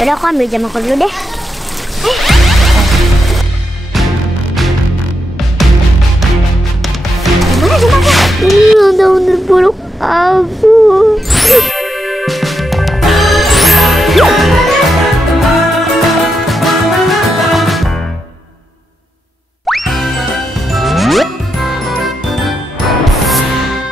Udah aku ambil jam aku dulu deh. Mana jam aku? Ini tahun terburuk aku.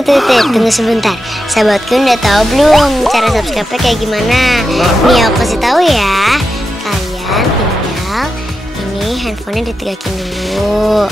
Wait, wait, wait. Tunggu sebentar. Sahabatku udah tahu belum cara subscribe kayak gimana? Nih aku kasih tahu ya. Kalian tinggal ini handphonenya ditegakin dulu.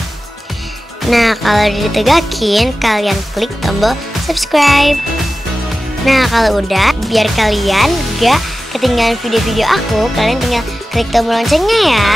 Nah, kalau ditegakin, kalian klik tombol subscribe. Nah, kalau udah, biar kalian gak ketinggalan video-video aku, kalian tinggal klik tombol loncengnya ya.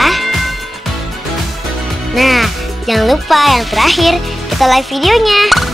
Nah, jangan lupa yang terakhir kita live videonya.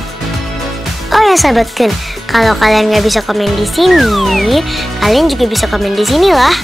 Oh ya sahabat Kun, kalau kalian nggak bisa komen di sini, kalian juga bisa komen di sini loh.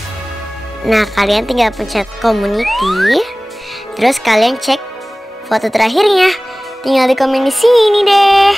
Nah, kalian tinggal pencet community, terus kalian cek foto terakhirnya. Tinggal di komen di sini deh.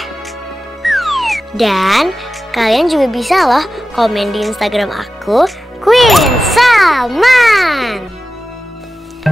Dan kalian juga bisa loh komen di Instagram aku, Queen Salman.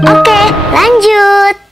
Oke, lanjut.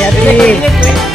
Hati-hati.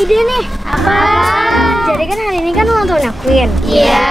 Ide nih. Apa? Jadi kan hari ini kan ulang tahunnya Queen. Iya.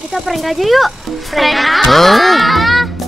Kita prank aja yuk. Prank apa?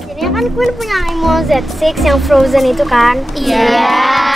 Jadinya kan Queen punya Imo Z6 yang Frozen itu kan. Iya.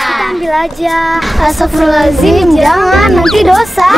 Kita ambil aja. Astagfirullahaladzim, jangan nanti dosa.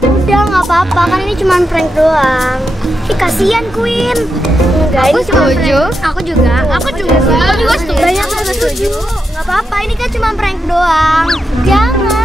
Udah nggak apa-apa, kan ini cuma prank doang. Ih, kasihan Queen. Enggak, ini cuma prank. Aku juga. Aku juga. Aku juga setuju. Banyak yang setuju. Nggak apa-apa, ini kan cuma prank doang. Jangan.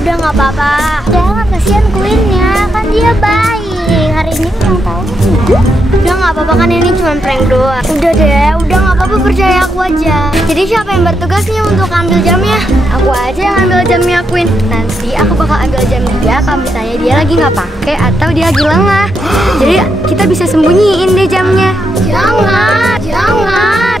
Udah nggak apa-apa. Jangan kasihan Queennya, kan dia baik. Hari ini ulang tahunnya. Udah nggak apa-apa kan ini cuma prank doang. Udah deh, udah nggak apa-apa percaya aku aja. Jadi siapa yang bertugas nih untuk ambil jamnya? Aku aja yang ambil jamnya Queen. Nanti aku bakal ambil jam dia kalau misalnya dia lagi nggak pakai atau dia lagi lengah. Jadi kita bisa sembunyiin deh jamnya. Jangan, jangan,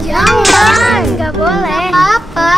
jangan. Nggak boleh. apa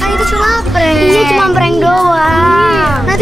kan itu cuma prank. Iya cuma prank doang.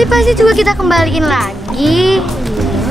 Nanti pasti juga kita kembaliin lagi.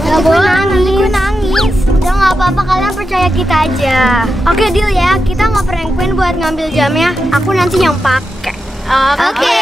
Nggak boleh nangis. Gue nangis. Udah nggak apa-apa kalian percaya kita aja. Oke deal ya. Kita nggak prank Queen buat ngambil jamnya. Aku nanti yang pakai. Oke.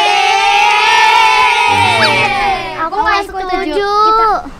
Aku nggak setuju.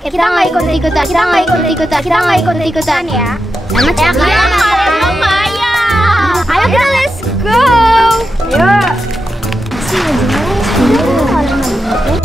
Kita nggak ikut ikutan. Kita nggak ikut ikutan. Kita nggak ikut ikutan ya. Sama ya kalian. Ayo kita let's go. Ayo. Berbaris.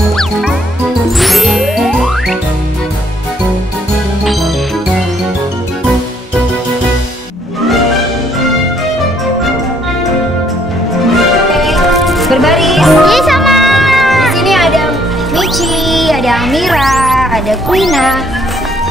Ini sama. Di sini ada Michi, ada Amira, ada Quina,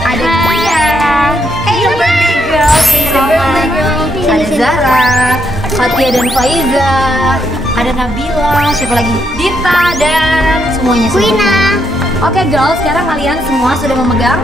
ada Kia. Eh, hey, ada sama. Ada Zara, Fatia dan Faiza ada Nabila, siapa lagi? Dita dan semuanya. semua. Wina. Oke girls, sekarang kalian semua sudah memegang.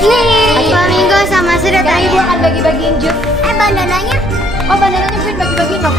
Nih, Flamingo sama sudah Sekarang ibu akan bagi-bagiin jus. Eh, bandananya? Oh bandananya Queen bagi-bagiin dong.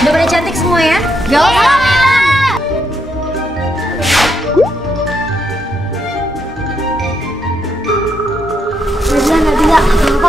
Udah pada cantik semua ya? Girls? Nabila,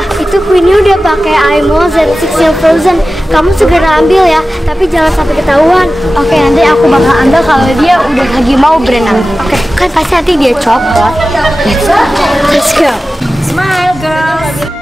apa? Itu Queenie udah pakai Aimo Z6 yang frozen. Kamu segera ambil ya, tapi jangan sampai ketahuan. Oke, nanti aku bakal ambil kalau dia udah lagi mau berenang. Oke, kan pasti nanti dia copot. Let's go. Let's go. Smile girls.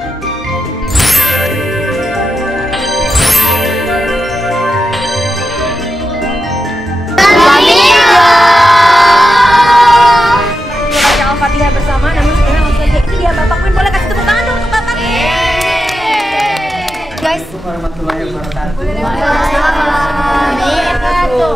Guys.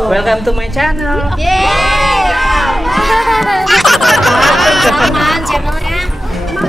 Welcome to my channel.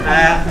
Ah.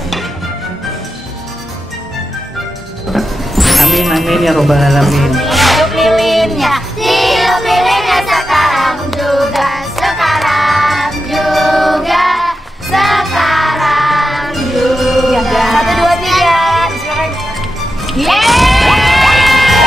Amin amin ya robbal alamin. Hidup lilinnya Tiup lilinnya sekarang juga, Yeay!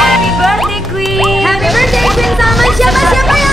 Happy birthday Queen. Happy birthday Queen sama siapa siapa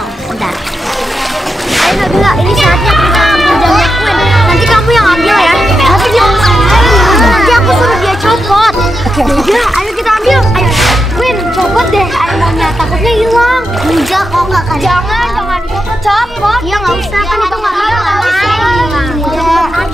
Dona, bentar. Ayo Nabila, ini saatnya kita ambil jamnya. Nanti kamu yang ambil ya. Nanti dia nanti aku suruh dia copot. Oke. Ya, ayo kita ambil. Ayo, Queen, copot deh. Ayo maunya takutnya hilang. Enggak, kok nggak kan? Jangan, jangan dicopot, copot. Iya nggak usah kan itu nggak hilang.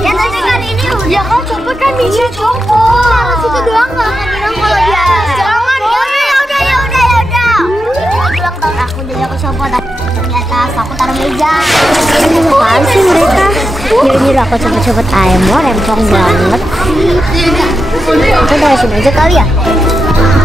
Ya tadi kan ini udah kau copot kan bisa copot. Malas itu doang nggak akan hilang kalau dia. Jangan, ya udah, ya udah, ya udah, ya udah. Ini ulang tahun aku jadi aku copot aku taruh meja. Apaan sih mereka? Nyuruh aku ayam lo rempong banget. Aku taruh sini aja kali ya.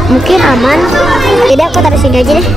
Mungkin aman. Jadi aku taruh sini aja deh.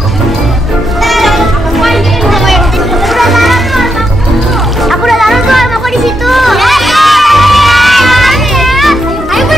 Aku udah taruh tuh aku di situ. Ayo. Ayo.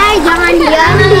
Ayo.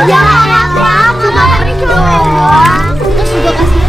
Jangan apa-apa. Cuma ini doang. Terus juga kasih.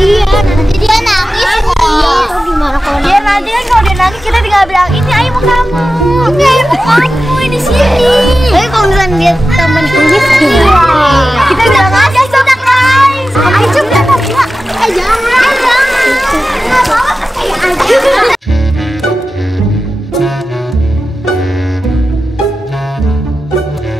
Iya, nanti dia nangis. Iya. Gimana kalau dia nanti kan kalau dia nangis kita tinggal bilang ini ayam kamu. Ini ayam kamu ini sini. Tapi kalau misalnya dia taman nangis Kita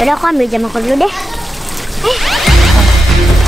Udah aku ambil jam aku dulu deh. Eh,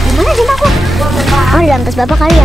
gimana jam aku? Oh, di dalam tas bapak kali ya?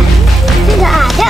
Tidak ada.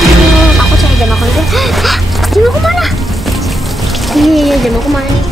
Hmm, aku cari jam aku dulu. Hah, Jam aku mana? Iya, jam aku mana nih?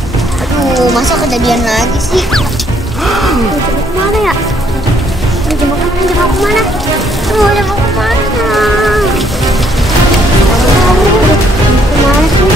Aduh, masa kejadian lagi sih? Jam aku mana ya? Jam aku mana? Jam aku mana? Aduh, jam aku mana? Mana sih?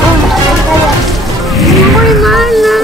Oh, Di mana?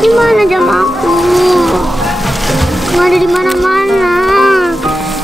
Di mana jam aku? Nggak ada di mana-mana.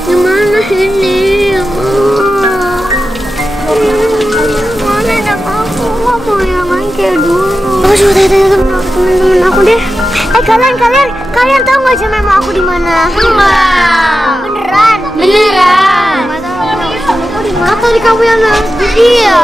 Di mana ini? Mana jam aku? Mau kayak dulu. Aku coba tanya temen-temen aku deh. Eh kalian kalian kalian tahu nggak jam aku di mana? Enggak. Beneran? Beneran. Atau di kamu yang Iya.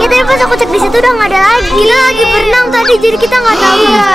Ya tapi pas aku cek di situ udah nggak ada lagi. Kita lagi berenang tadi jadi kita nggak tahu ya.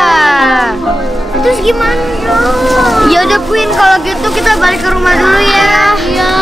Terus gimana dong? Ya udah Queen kalau gitu kita balik ke rumah dulu ya. Iya.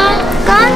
Kan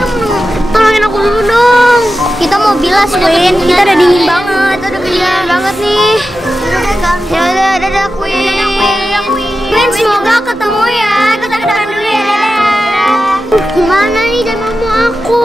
tolongin aku dulu dong. Kita mau bilas Queen. Kita udah dingin banget. Udah kedinginan banget nih. Ya udah dadah Queen. Queen semoga ketemu ya. Kita kedatangan dulu ya. Gimana nih mama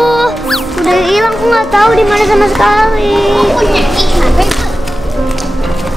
aku. Udah hilang, aku nggak tahu di mana sama sekali. Aku nyari,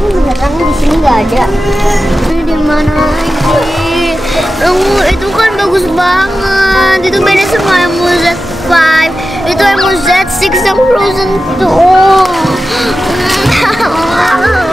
Ini beneran di sini nggak ada. Ini di mana lagi? Aku itu kan bagus banget. Itu beda sama MUZ 5. Itu MUZ 6 yang Frozen 2.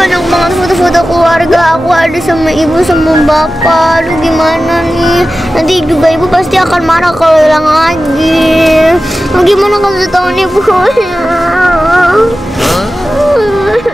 banyak banget foto-foto keluarga aku ada sama ibu sama bapak. Aduh gimana nih? Nanti juga ibu pasti akan marah kalau hilang lagi. Aduh, gimana kalau setahun ibunya?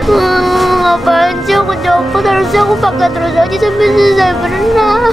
Hmm, Ngapain sih aku copot? Harusnya aku pakai terus aja sampai selesai berenang.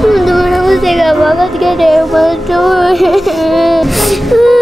Temen aku tega banget gak ada yang bantu.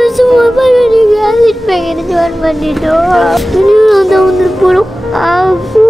Semua pada digalin pengen cuma mandi doang. Ini ulang tahun terburuk aku.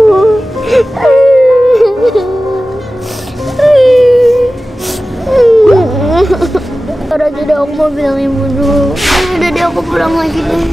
Udah jadi aku mau bilang ibu dulu. Udah deh aku pulang lagi deh.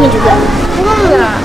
Punya juga. Enggak.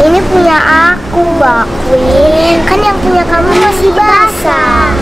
Ini punya aku, Mbak Queen. Kan yang punya kamu masih basah.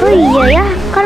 Oh iya ya, kan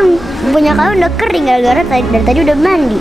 punya kamu udah kering gara-gara tadi dari tadi udah mandi.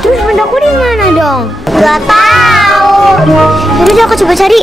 Terus pundaku di mana dong? Gak tahu. Jadi aku coba cari.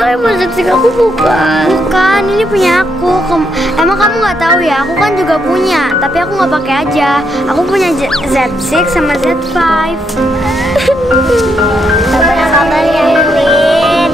Itu emang seksi aku bukan? Bukan ini punya aku. Kem- emang kamu nggak tahu ya? Aku kan juga punya tapi aku nggak pakai aja. Aku punya Z- Z6 sama Z5 sabar ya Queen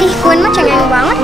ih Queen mah cengeng banget.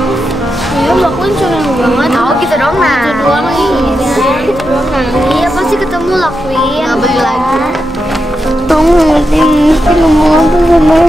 Iya mbak Queen cengeng banget. Oh gitu dong nah. doang iya itu doang nah iya pasti ketemu lah Queen. Nggak lagi. Kamu ngerti mesti ngomong apa sama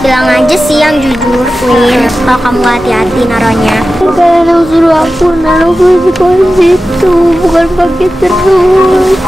Bilang aja sih yang jujur, Queen. Kalau kamu hati-hati naronya. Kalian yang suruh aku naruh di situ, bukan pakai terus.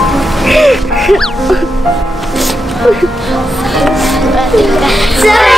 Happy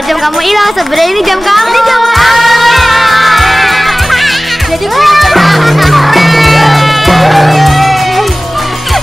jam kamu hilang sebenarnya ini jam kamu. Ini jam Jadi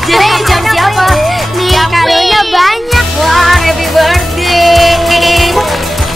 Jadi jam siapa? Nih kadonya banyak. Wah, happy birthday.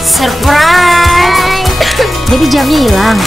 Surprise. Jadi jamnya hilang.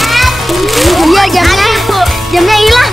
Iya jamnya, jamnya hilang.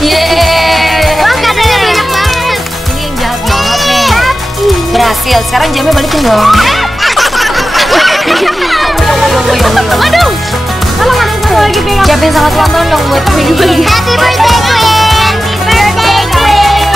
Yeay. Wah kadonya banyak banget. Ini yang jahat banget nih. Berhasil. Sekarang jamnya balikin dong. Waduh. Tolong ada satu lagi pegang. Siapin selamat ulang tahun dong buat. Happy birthday Queen. Birthday Queen.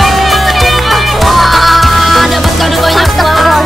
Wah, dapat kado banyak banget.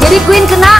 Jadi Queen kena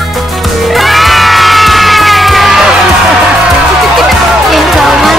Queen Salman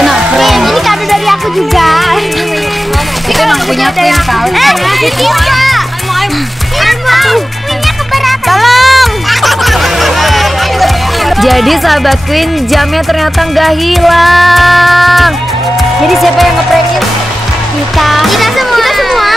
kena prank. ini kado dari aku juga. Itu emang punya Queen. Eh. Emang, Jadi sahabat Queen jamnya ternyata nggak hilang. Jadi siapa yang ngeprankin? Kita. Kita semua. Kita semua.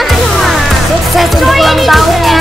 Sukses untuk ulang tahunnya.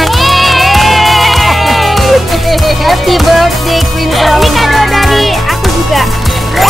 Happy birthday Queen Ini Salman. kado dari aku juga.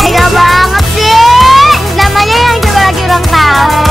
Tega banget sih. Namanya yang juga lagi ulang tahun.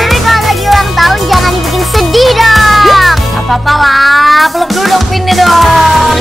Jadi kalau lagi ulang tahun jangan dibikin sedih dong. Apa-apa lah, peluk dulu dong Queennya dong.